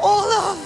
Oğlum.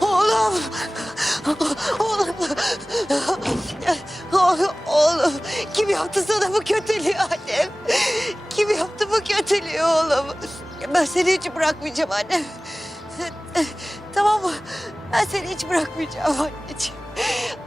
Oğlum. Oğlum. Oğlum. Kim yaptı sana bu kötülüğü annem? Kim yaptı bu kötülüğü oğlum? Ben seni hiç bırakmayacağım annem. Tamam mı? Ben seni hiç bırakmayacağım anneciğim.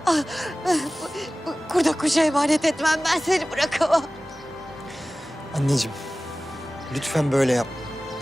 Ah, Kurda kuşa emanet etmem. Ben seni bırakamam. Anneciğim, lütfen böyle yap.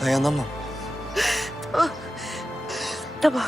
Dayanamam. Tamam.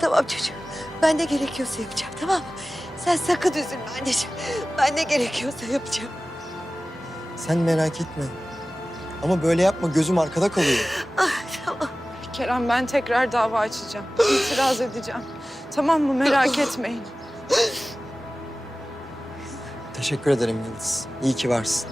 Tamam çocuğum. Ben ne gerekiyorsa yapacağım tamam mı? Sen sakın üzülme anneciğim. Ben ne gerekiyorsa yapacağım. Sen merak etme. Ama böyle yapma, gözüm arkada kalıyor. Ah, tamam. Kerem ben tekrar dava açacağım. İtiraz edeceğim. Tamam mı? Merak etmeyin. Teşekkür ederim Yıldız. İyi ki varsın.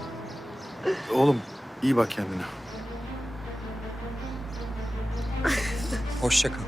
Oğlum iyi bak kendine. Hoşça kal.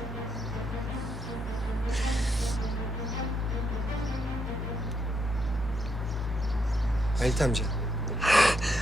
Halit amca,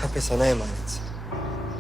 kafe sana emanet.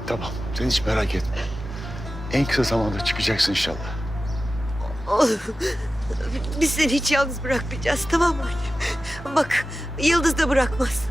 Tamam sen hiç merak etme. En kısa zamanda çıkacaksın inşallah. Oğlum, biz seni hiç yalnız bırakmayacağız tamam mı annem? Bak Yıldız da bırakmaz.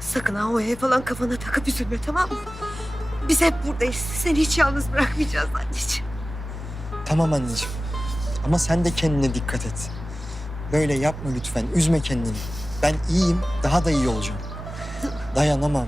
Sakın ha o eve falan kafana takıp üzülme tamam mı? Biz hep buradayız. Seni hiç yalnız bırakmayacağız anneciğim. Tamam anneciğim. Ama sen de kendine dikkat et. Böyle yapma lütfen, üzme kendini. Ben iyiyim, daha da iyi olacağım. Dayanamam.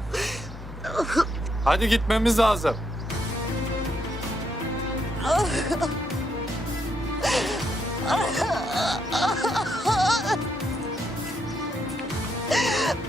Hadi gitmemiz lazım.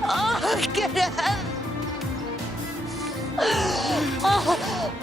Ah Kerem. Ah,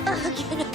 ah Kerem.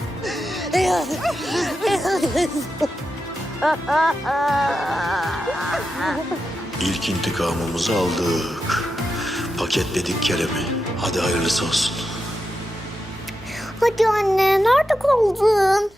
Yıldız. İlk intikamımızı aldık. Paketledik Kerem'i. Hadi hayırlısı olsun. Hadi anne, nerede kaldın?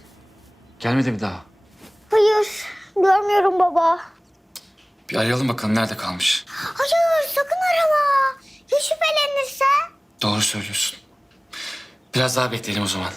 Gelmedi mi daha? Hayır, görmüyorum baba. Bir arayalım bakalım nerede kalmış. Hayır, sakın arama. Ya şüphelenirse? Doğru söylüyorsun. Biraz daha bekleyelim o zaman.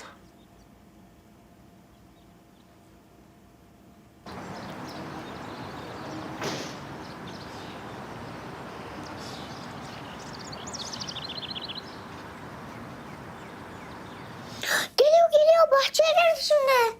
Geliyor, geliyor. Bahçeler üstünde.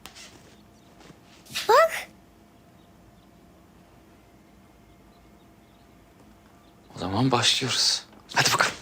Bak, O zaman başlıyoruz. Hadi bakalım.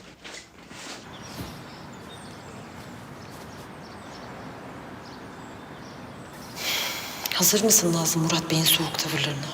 Hazır mısın Nazlı Murat Bey'in soğuk tavırlarına,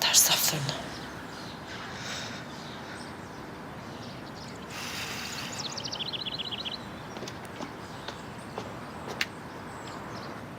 ters laflarına?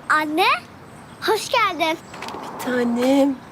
anne. Hoş geldin. Tanem.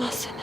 Ben seni.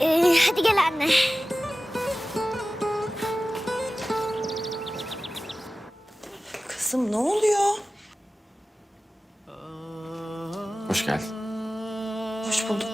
Ee, hadi gel anne. Kızım ne oluyor? Hoş geldin. Hoş buldum.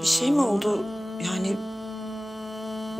Bir şey mi oldu? Yani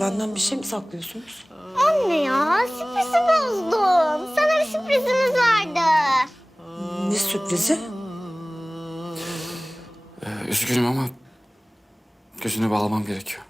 benden bir şey mi saklıyorsunuz? Anne ya, sürprizi bozdun. Sana bir sürprizimiz vardı. Ne sürprizi? Ee, üzgünüm ama gözünü bağlamam gerekiyor.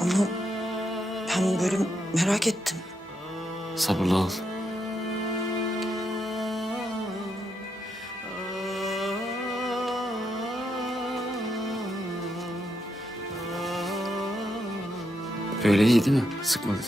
Ama ben böyle merak ettim. Sabırlı ol. Böyle iyi değil mi? Sıkmadı.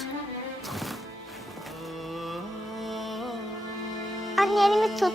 Anne elimi tut.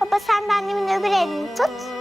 Baba sen de annemin öbür elini tut.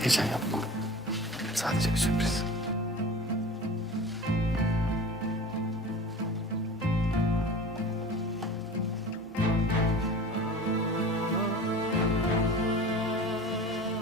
Heyecan yapma. Sadece bir sürpriz.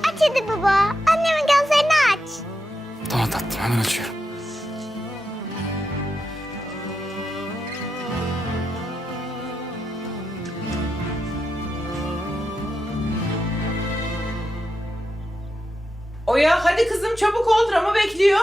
Aç hadi baba. Annemin gözlerini aç. Tamam tatlım hemen açıyorum. Oya hadi kızım çabuk ol drama bekliyor.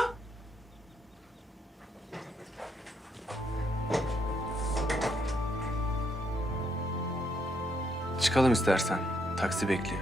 Çıkalım istersen. Taksi bekliyor.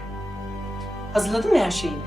Hazırladın mı her şeyi?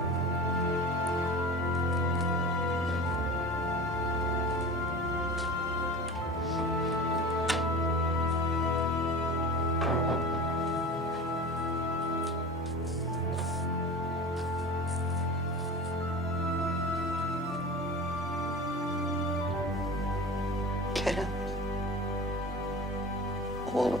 Oğlum.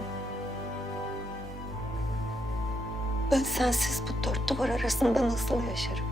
Ben sensiz bu dört duvar arasında nasıl yaşarım?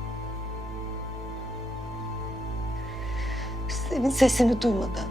Senin sesini duymadan,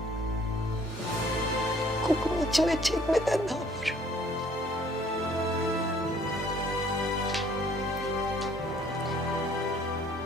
kokunu içime çekmeden ne yaparım?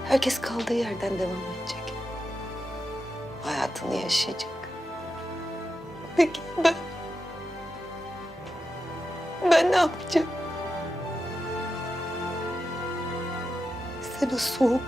Herkes kaldığı yerden devam edecek. Hayatını yaşayacak. Peki ben? Ben ne yapacağım? Sen o soğuk,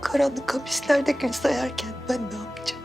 karanlık hapislerde gün sayarken ben ne yapacağım?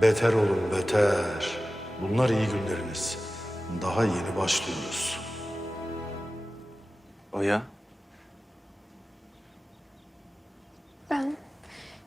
Beter olun beter. Bunlar iyi günleriniz. Daha yeni başlıyoruz. Oya. Ben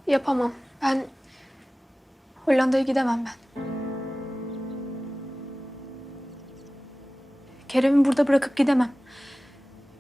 yapamam. Ben Hollanda'ya gidemem ben. Kerem'i burada bırakıp gidemem.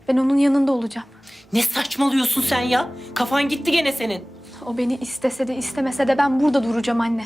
Ben onun yanında olacağım. Ne saçmalıyorsun sen ya? Kafan gitti gene senin. O beni istese de istemese de ben burada duracağım anne.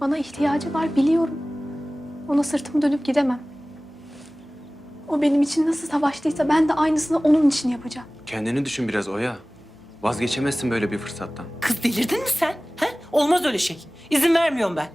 Bana ihtiyacı var biliyorum. Ona sırtımı dönüp gidemem. O benim için nasıl savaştıysa ben de aynısını onun için yapacağım. Kendini düşün biraz Oya. Vazgeçemezsin böyle bir fırsattan. Kız delirdin mi sen? He? Olmaz öyle şey. İzin vermiyorum ben.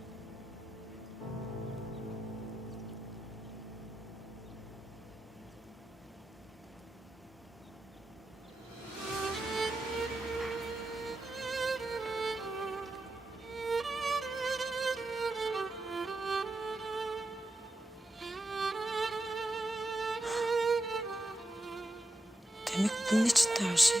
Demek bunun için de her şey.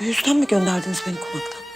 Bu yüzden mi gönderdiniz beni konaktan?